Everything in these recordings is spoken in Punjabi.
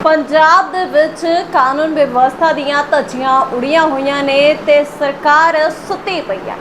ਪੰਜਾਬ ਦੇ ਵਿੱਚ ਕਾਨੂੰਨ ਵਿਵਸਥਾ ਦੀਆਂ ਧੱਜੀਆਂ ਉੜੀਆਂ ਹੋਈਆਂ ਨੇ ਤੇ ਸਰਕਾਰ ਸੁੱਤੀ ਪਈ ਹੈ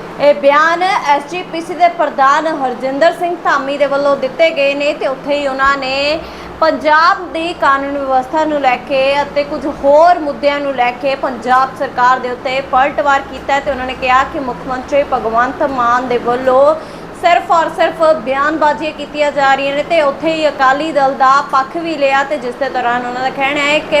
ਇਹ ਬਿਆਨ ਐਸਜੀਪੀਸੀ ਦੇ ਪ੍ਰਧਾਨ ਹਰਜਿੰਦਰ ਸਿੰਘ ਧਾਮੀ ਦੇ ਵੱਲੋਂ ਦਿੱਤੇ ਗਏ ਨੇ ਤੇ ਉੱਥੇ ਹੀ ਉਹਨਾਂ ਨੇ ਪੰਜਾਬ ਦੀ ਕਾਨੂੰਨ ਵਿਵਸਥਾ ਨੂੰ ਲੈ ਕੇ ਅਤੇ ਕੁਝ ਹੋਰ ਮੁੱਦਿਆਂ ਨੂੰ ਲੈ ਕੇ ਪੰਜਾਬ ਸਰਕਾਰ ਦੇ ਉੱਤੇ ਪਲਟਵਾਰ ਕੀਤਾ ਹੈ ਤੇ ਉਹਨਾਂ ਨੇ ਕਿਹਾ ਕਿ ਮੁੱਖ ਮੰਤਰੀ ਭਗਵੰਤ ਮਾਨ ਦੇ ਵੱਲੋਂ ਸਿਰਫ ਔਰ ਸਿਰਫ ਬਿਆਨਬਾਜ਼ੀਆਂ ਕੀਤੀਆਂ ਜਾ ਰਹੀਆਂ ਨੇ ਤੇ ਉੱਥੇ ਹੀ ਅਕਾਲੀ ਦਲ ਦਾ ਪੱਖ ਵੀ ਲਿਆ ਤੇ ਜਿਸ ਦੇ ਦੌਰਾਨ ਉਹਨਾਂ ਦਾ ਕਹਿਣਾ ਹੈ ਕਿ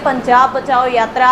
ਪੰਜਾਬ ਬਚਾਓ ਯਾਤਰਾ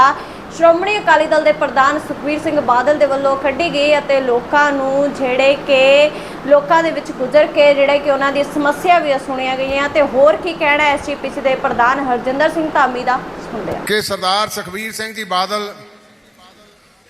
ਸ਼੍ਰੋਮਣੀ ਅਕਾਲੀ ਦਲ ਦੇ ਪ੍ਰਧਾਨ ਸੁਖਬੀਰ ਸਿੰਘ ਬਾਦਲ ਦੇ ਵੱਲੋਂ ਕੱਢੀ ਗਈ ਅਤੇ ਲੋਕਾਂ ਨੂੰ ਜਿਹੜੇ ਕਿ ਲੋਕਾਂ ਦੇ ਵਿੱਚ ਗੁਜ਼ਰ ਕੇ ਜਿਹੜੇ ਕਿ ਉਹਨਾਂ ਦੀ ਸਮੱਸਿਆ ਵੀ ਸੁਣੀਆਂ ਗਈਆਂ ਤੇ ਹੋਰ ਕੀ ਕਹਿਣਾ ਹੈ ਐਸਜੀਪੀਸੀ ਦੇ ਪ੍ਰਧਾਨ ਹਰਜਿੰਦਰ ਸਿੰਘ ਧਾਮੀ ਦਾ ਸੁਣਦੇ ਹਾਂ। ਕਿ ਸਰਦਾਰ ਸੁਖਬੀਰ ਸਿੰਘ ਜੀ ਬਾਦਲ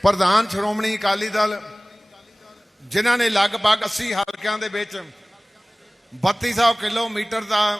ਪ੍ਰਧਾਨ ਸ਼੍ਰੋਮਣੀ ਅਕਾਲੀ ਦਲ ਜਿਨ੍ਹਾਂ ਨੇ ਲਗਭਗ 80 ਹਲਕਿਆਂ ਦੇ ਵਿੱਚ 3200 ਕਿਲੋਮੀਟਰ ਦਾ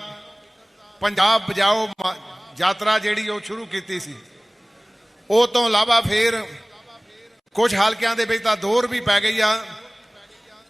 ਪੰਜਾਬ ਬਜਾਓ ਮ- ਯਾਤਰਾ ਜਿਹੜੀ ਉਹ ਸ਼ੁਰੂ ਕੀਤੀ ਸੀ। ਉਹ ਤੋਂ ਇਲਾਵਾ ਫੇਰ ਕੁਝ ਹਲਕਿਆਂ ਦੇ ਵਿੱਚ ਤਾਂ ਦੌਰ ਵੀ ਪੈ ਗਈ ਆ।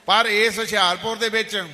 ਪਰ ਇਸ ਹੁਸ਼ਿਆਰਪੁਰ ਦੇ ਵਿੱਚ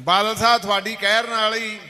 ਬਾਦਲ ਸਾਹਿਬ ਤੁਹਾਡੀ ਕਹਿਰ ਨਾਲ ਹੀ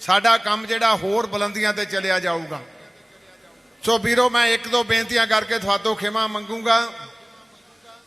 ਸਾਡਾ ਕੰਮ ਜਿਹੜਾ ਹੋਰ ਬੁਲੰਦੀਆਂ ਤੇ ਚਲਿਆ ਜਾਊਗਾ। ਸੋ ਵੀਰੋ, ਮੈਂ ਇੱਕ ਦੋ ਬੇਨਤੀਆਂ ਕਰਕੇ ਤੁਹਾਤੋਂ ਖਿਮਾ ਮੰਗੂੰਗਾ।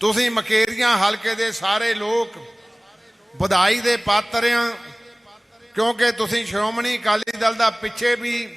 ਤੁਸੀਂ ਮਕੇਰੀਆਂ ਹਲਕੇ ਦੇ ਸਾਰੇ ਲੋਕ ਵਧਾਈ ਦੇ ਪਾਤਰ ਆ, ਕਿਉਂਕਿ ਤੁਸੀਂ ਸ਼੍ਰੋਮਣੀ ਅਕਾਲੀ ਦਲ ਦਾ ਪਿੱਛੇ ਵੀ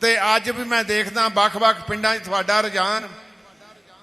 ਤੇ ਅੱਜ ਵੀ ਮੈਂ ਦੇਖਦਾ ਵੱਖ-ਵੱਖ ਪਿੰਡਾਂ 'ਚ ਤੁਹਾਡਾ ਰੁਝਾਨ।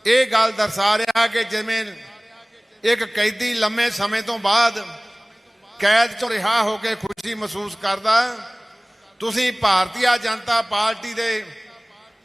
ਇਹ ਗੱਲ ਦਰਸਾ ਰਿਹਾ ਕਿ ਜਿਵੇਂ ਇੱਕ ਕੈਦੀ ਲੰਮੇ ਸਮੇਂ ਤੋਂ ਬਾਅਦ ਕੈਦ ਚੋਂ ਰਿਹਾ ਹੋ ਕੇ ਖੁਸ਼ੀ ਮਹਿਸੂਸ ਕਰਦਾ। ਤੁਸੀਂ ਭਾਰਤੀ ਜਨਤਾ ਪਾਰਟੀ ਦੇ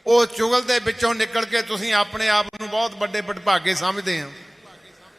ਉਹ ਚੁਗਲ ਦੇ ਵਿੱਚੋਂ ਨਿਕਲ ਕੇ ਤੁਸੀਂ ਆਪਣੇ ਆਪ ਨੂੰ ਬਹੁਤ ਵੱਡੇ ਵਡਭਾਗੇ ਸਮਝਦੇ ਆ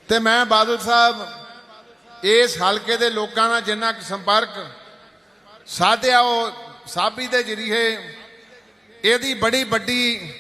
ਤੇ ਮੈਂ ਬਾਦਲ ਸਾਹਿਬ, ਇਸ ਹਲਕੇ ਦੇ ਲੋਕਾਂ ਨਾਲ ਜਿੰਨਾ ਕੁ ਸੰਪਰਕ ਸਾਧਿਆ, ਉਹ ਸਾਬੀ ਦੇ ਜਰੀਏ ਇਹਦੀ ਬੜੀ ਵੱਡੀ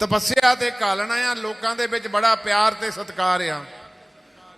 ਤਪੱਸਿਆ ਤੇ ਕਾਲਣਾ ਆ। ਲੋਕਾਂ ਦੇ ਵਿੱਚ ਬੜਾ ਪਿਆਰ ਤੇ ਸਤਿਕਾਰ ਆ।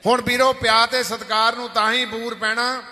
ਹੁਣ ਵੀਰੋ, ਪਿਆਰ ਤੇ ਸਤਿਕਾਰ ਨੂੰ ਤਾਂ ਹੀ ਬੂਰ ਪੈਣਾ,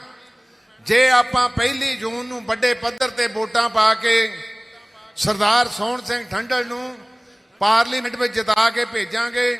ਜੇ ਆਪਾਂ ਪਹਿਲੀ ਜੂਨ ਨੂੰ ਵੱਡੇ ਪੱਧਰ ਤੇ ਵੋਟਾਂ ਪਾ ਕੇ ਸਰਦਾਰ ਸੋਹਣ ਸਿੰਘ ਠੰਡਲ ਨੂੰ ਪਾਰਲੀਮੈਂਟ ਵਿੱਚ ਜਿਤਾ ਕੇ ਭੇਜਾਂਗੇ।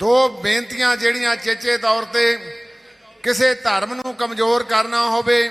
ਦੋ ਬੇਨਤੀਆਂ ਜਿਹੜੀਆਂ ਚੇਚੇ ਤੌਰ ਤੇ ਕਿਸੇ ਧਰਮ ਨੂੰ ਕਮਜ਼ੋਰ ਕਰਨਾ ਹੋਵੇ,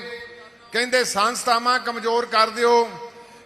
ਕਹਿੰਦੇ ਸੰਸਥਾਵਾਂ ਕਮਜ਼ੋਰ ਕਰ ਦਿਓ,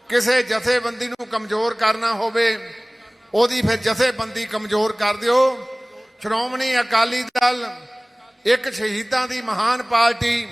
ਕਿਸੇ ਜਥੇਬੰਦੀ ਨੂੰ ਕਮਜ਼ੋਰ ਕਰਨਾ ਹੋਵੇ, ਉਹਦੀ ਫਿਰ ਜਥੇਬੰਦੀ ਕਮਜ਼ੋਰ ਕਰ ਦਿਓ। ਸ਼੍ਰੋਮਣੀ ਅਕਾਲੀ ਦਲ ਇੱਕ ਸ਼ਹੀਦਾਂ ਦੀ ਮਹਾਨ ਪਾਰਟੀ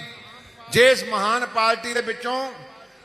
ਜਿਸ ਮਹਾਨ ਪਾਰਟੀ ਦੇ ਵਿੱਚੋਂ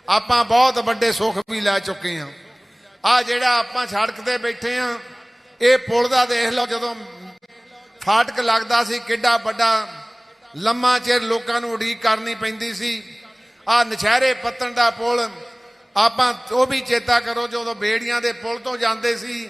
ਆਪਾਂ ਬਹੁਤ ਵੱਡੇ ਸੁੱਖ ਵੀ ਲੈ ਚੁੱਕੇ ਹਾਂ। ਆ ਜਿਹੜਾ ਆਪਾਂ ਸੜਕ ਤੇ ਬੈਠੇ ਆ ਇਹ ਪੁਲ ਦਾ ਦੇਖ ਲਓ ਜਦੋਂ ਫਾਟਕ ਲੱਗਦਾ ਸੀ, ਕਿੱਡਾ ਵੱਡਾ, ਲੰਮਾ ਚਿਰ ਲੋਕਾਂ ਨੂੰ ਉਡੀਕ ਕਰਨੀ ਪੈਂਦੀ ਸੀ। ਆ ਨਸ਼ਹਿਰੇ ਪੱਤਣ ਦਾ ਪੁਲ, ਆਪਾਂ ਉਹ ਵੀ ਚੇਤਾ ਕਰੋ ਜਦੋਂ ਬੇੜੀਆਂ ਦੇ ਪੁਲ ਤੋਂ ਜਾਂਦੇ ਸੀ।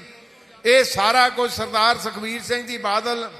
ਇਹ ਸਾਰਾ ਕੁਝ ਸਰਦਾਰ ਸੁਖਬੀਰ ਸਿੰਘ ਜੀ ਬਾਦਲ,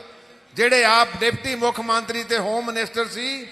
ਜਿਹੜੇ ਆਪ ਡਿਪਟੀ ਮੁੱਖ ਮੰਤਰੀ ਤੇ ਹੋਮ ਮਿਨਿਸਟਰ ਸੀ,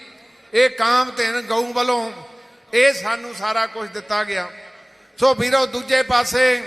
ਇਹ ਕਾਮ ਧਨ ਗਊ ਵੱਲੋਂ ਇਹ ਸਾਨੂੰ ਸਾਰਾ ਕੁਝ ਦਿੱਤਾ ਗਿਆ। ਸੋ ਵੀਰੋ, ਦੂਜੇ ਪਾਸੇ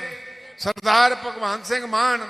ਸਰਦਾਰ ਭਗਵੰਤ ਸਿੰਘ ਮਾਨ,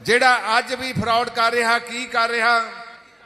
ਜਿਹੜਾ ਅੱਜ ਵੀ ਫਰਾਡ ਕਰ ਰਿਹਾ, ਕੀ ਕਰ ਰਿਹਾ,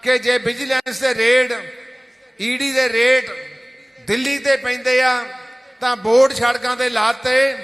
ਕਿ ਜੇ ਵਿਜੀਲੈਂਸ ਦੇ ਰੇਡ ਈਡੀ ਦੇ ਰੇਟ ਦਿੱਲੀ ਤੇ ਪੈਂਦੇ ਆ, ਤਾਂ ਬੋਰਡ ਸੜਕਾਂ ਤੇ ਲਾਤੇ,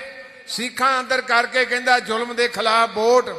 ਸਿੱਖਾਂ ਅੰਦਰ ਕਰਕੇ ਕਹਿੰਦਾ ਜ਼ੁਲਮ ਦੇ ਖਿਲਾਫ ਵੋਟ।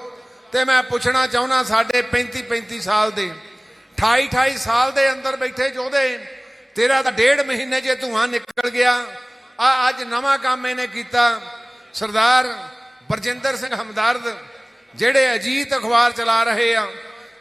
ਤੇ ਮੈਂ ਪੁੱਛਣਾ ਚਾਹੁੰਦਾ, ਸਾਡੇ 35 35 ਸਾਲ ਦੇ 28 28 ਸਾਲ ਦੇ ਅੰਦਰ ਬੈਠੇ ਜੋਧੇ ਤੇਰਾ ਤਾਂ ਡੇਢ ਮਹੀਨੇ ਜੇ ਧੂਆਂ ਨਿਕਲ ਗਿਆ, ਆ ਅੱਜ ਨਵਾਂ ਕੰਮ ਇਹਨੇ ਕੀਤਾ। ਸਰਦਾਰ ਬਰਜਿੰਦਰ ਸਿੰਘ ਹਮਦਰਦ, ਜਿਹੜੇ ਅਜੀਤ ਅਖਬਾਰ ਚਲਾ ਰਹੇ ਆ,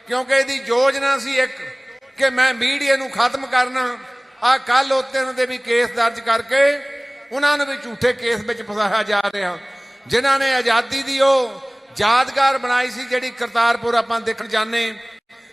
ਕਿਉਂਕਿ ਇਹਦੀ ਯੋਜਨਾ ਸੀ ਇੱਕ ਕਿ ਮੈਂ ਮੀਡੀਆ ਨੂੰ ਖਤਮ ਕਰਨਾ, ਆ ਕੱਲ ਉੱਤੇ ਉਹਨਾਂ ਦੇ ਵੀ ਕੇਸ ਦਰਜ ਕਰਕੇ ਉਹਨਾਂ ਨੂੰ ਵੀ ਝੂਠੇ ਕੇਸ ਵਿੱਚ ਫਸਾਇਆ ਜਾ ਰਿਹਾ। ਜਿਨ੍ਹਾਂ ਨੇ ਆਜ਼ਾਦੀ ਦੀ ਉਹ ਯਾਦਗਾਰ ਬਣਾਈ ਸੀ ਜਿਹੜੀ ਕਰਤਾਰਪੁਰ ਆਪਾਂ ਦੇਖਣ ਜਾਂਦੇ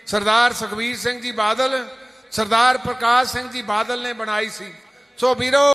ਸਰਦਾਰ ਸੁਖਬੀਰ ਸਿੰਘ ਜੀ ਬਾਦਲ ਸਰਦਾਰ ਪ੍ਰਕਾਸ਼ ਸਿੰਘ ਜੀ ਬਾਦਲ ਨੇ ਬਣਾਈ ਸੀ। ਸੋ ਵੀਰੋ,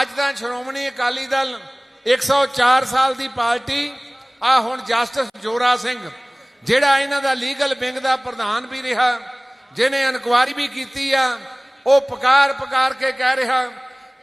ਅੱਜ ਦਾ ਸ਼੍ਰੋਮਣੀ ਅਕਾਲੀ ਦਲ 104 ਸਾਲ ਦੀ ਪਾਰਟੀ, ਆ ਹੁਣ ਜਸਟਿਸ ਜੋਰਾ ਸਿੰਘ, ਜਿਹੜਾ ਇਹਨਾਂ ਦਾ ਲੀਗਲ ਵਿੰਗ ਦਾ ਪ੍ਰਧਾਨ ਵੀ ਰਿਹਾ, ਜਿਹਨੇ ਇਨਕੁਆਰੀ ਵੀ ਕੀਤੀ ਆ, ਉਹ ਪਕਾਰ ਪਕਾਰ ਕੇ ਕਹਿ ਰਿਹਾ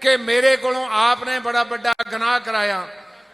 ਕਿ ਮੇਰੇ ਕੋਲੋਂ ਆਪ ਨੇ ਬੜਾ ਵੱਡਾ ਗੁਨਾਹ ਕਰਾਇਆ।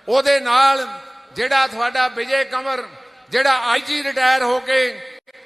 ਉਹਦੇ ਨਾਲ ਜਿਹੜਾ ਤੁਹਾਡਾ ਵਿਜੇ ਕੰਵਰ, ਜਿਹੜਾ ਆਈਜੀ ਰਿਟਾਇਰ ਹੋ ਕੇ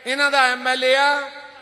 ਇਹਨਾਂ ਦਾ ਐਮਐਲਏ ਆ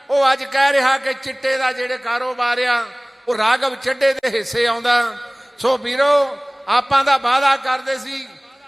ਉਹ ਅੱਜ ਕਹਿ ਰਿਹਾ ਕਿ ਚਿੱਟੇ ਦਾ ਜਿਹੜੇ ਕਾਰੋਬਾਰ ਆ, ਉਹ ਰਾਗਵ ਚੱਡੇ ਦੇ ਹਿੱਸੇ ਆਉਂਦਾ। ਸੋ ਵੀਰੋ, ਆਪਾਂ ਦਾ ਵਾਅਦਾ ਕਰਦੇ ਸੀ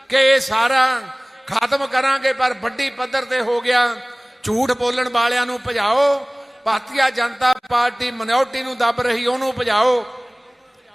ਕਿ ਇਹ ਸਾਰਾ ਖਤਮ ਕਰਾਂਗੇ, ਪਰ ਵੱਡੀ ਪੱਧਰ ਤੇ ਹੋ ਗਿਆ। ਝੂਠ ਬੋਲਣ ਵਾਲਿਆਂ ਨੂੰ ਭਜਾਓ ਭਾਰਤੀ ਜਨਤਾ ਪਾਰਟੀ ਮਿਨੋਰਟੀ ਨੂੰ ਦੱਬ ਰਹੀ, ਉਹਨੂੰ ਭਜਾਓ।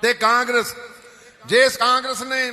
ਤੇ ਕਾਂਗਰਸ, ਜਿਸ ਕਾਂਗਰਸ ਨੇ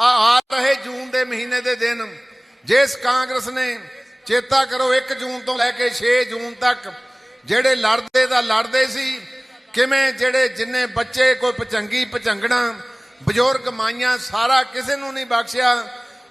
ਆ ਆ ਰਹੇ ਜੂਨ ਦੇ ਮਹੀਨੇ ਦੇ ਦਿਨ, ਜਿਸ ਕਾਂਗਰਸ ਨੇ ਚੇਤਾ ਕਰੋ 1 ਜੂਨ ਤੋਂ ਲੈ ਕੇ 6 ਜੂਨ ਤੱਕ ਜਿਹੜੇ ਲੜਦੇ ਦਾ ਲੜਦੇ ਸੀ, ਕਿਵੇਂ ਜਿਹੜੇ ਜਿੰਨੇ ਬੱਚੇ ਕੋਈ ਪਚੰਗੀ ਪਚੰਗਣਾ, ਬਜ਼ੁਰਗ ਮਾਈਆਂ ਸਾਰਾ ਕਿਸੇ ਨੂੰ ਨਹੀਂ ਬਖਸ਼ਿਆ,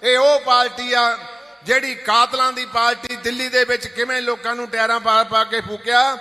ਇਹ ਉਹ ਪਾਰਟੀ ਆ ਜਿਹੜੀ ਕਾਤਲਾਂ ਦੀ ਪਾਰਟੀ ਦਿੱਲੀ ਦੇ ਵਿੱਚ ਕਿਵੇਂ ਲੋਕਾਂ ਨੂੰ ਟਾਇਰਾਂ ਪਾ ਪਾ ਕੇ ਫੂਕਿਆ,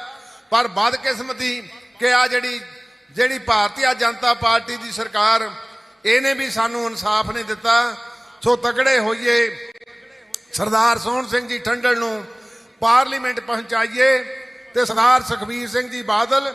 ਪਰ ਬਦਕਿਸਮਤੀ ਕਿ ਆ ਜਿਹੜੀ ਜਿਹੜੀ ਭਾਰਤੀ ਜਨਤਾ ਪਾਰਟੀ ਦੀ ਸਰਕਾਰ, ਇਹਨੇ ਵੀ ਸਾਨੂੰ ਇਨਸਾਫ ਨਹੀਂ ਦਿੱਤਾ। ਸੋ ਤਕੜੇ ਹੋਈਏ, ਸਰਦਾਰ ਸੋਹਣ ਸਿੰਘ ਜੀ ਠੰਡਲ ਨੂੰ ਪਾਰਲੀਮੈਂਟ ਪਹੁੰਚਾਈਏ। ਤੇ ਸਰਦਾਰ ਸੁਖਬੀਰ ਸਿੰਘ ਜੀ ਬਾਦਲ,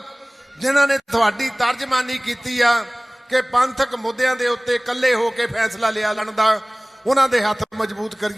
ਜਿਨ੍ਹਾਂ ਨੇ ਤੁਹਾਡੀ ਤਰਜਮਾਨੀ ਕੀਤੀ ਆ ਕਿ ਪੰਥਕ ਮੁੱਦਿਆਂ ਦੇ ਉੱਤੇ ਇਕੱਲੇ ਹੋ ਕੇ ਫੈਸਲਾ ਲਿਆ ਲੈਣ ਦਾ, ਉਹਨਾਂ ਦੇ ਹੱਥ ਮਜ਼ਬੂਤ ਕਰੀਏ।